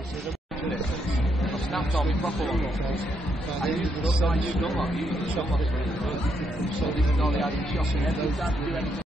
Snapped my proper one. I used sign you done what? You used what? So this is all the added shopping every time to do anything.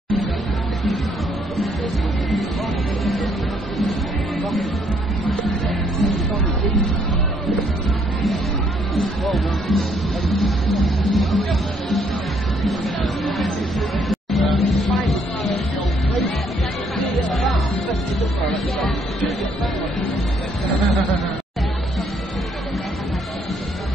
Such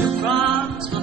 a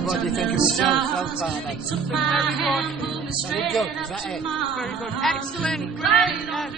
What do you the show so far then? took my hand, pulled me straight good, is that it? Very good. Excellent. Great. I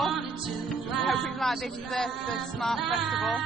hope it's like this for the, Smart Festival.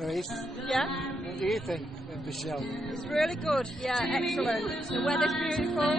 Louise, Yeah, what do you think of the show? it's really good. Yeah, excellent. The weather's beautiful.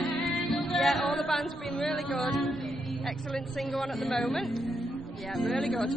Yeah, all the bands been really good. Excellent singer on at the moment. Yeah, really good.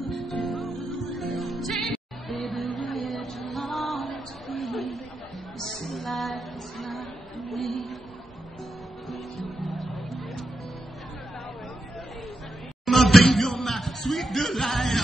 Baby, you're my sweet delight.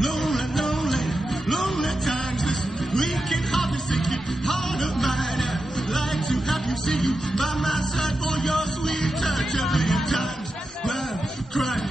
Lonely, lonely, lonely times. This we can hardly take it heart of mine. I'd like to have you see you by my side for your sweet touch a million times. I'm crying,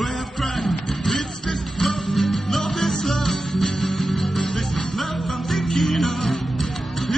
I'm crying. It's this love, love, this love. This love I'm thinking of.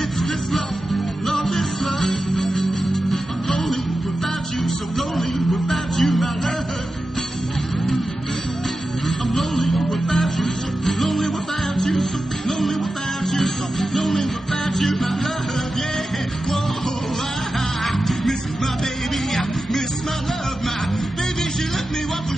It's this love, love, this love. I'm lonely without you, so lonely without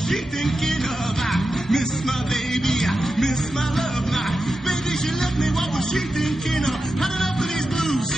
she thinking of? I miss my baby, I miss my love, my baby, she left me, what was she thinking of? Had enough of these blues.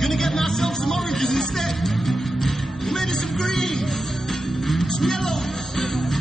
Gonna get myself some oranges instead, maybe some greens, some yellows,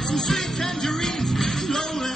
some sweet tangerines. Lonely,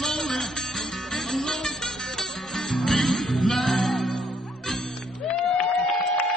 lonely, lonely.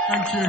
Thank you.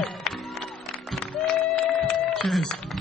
Cheers.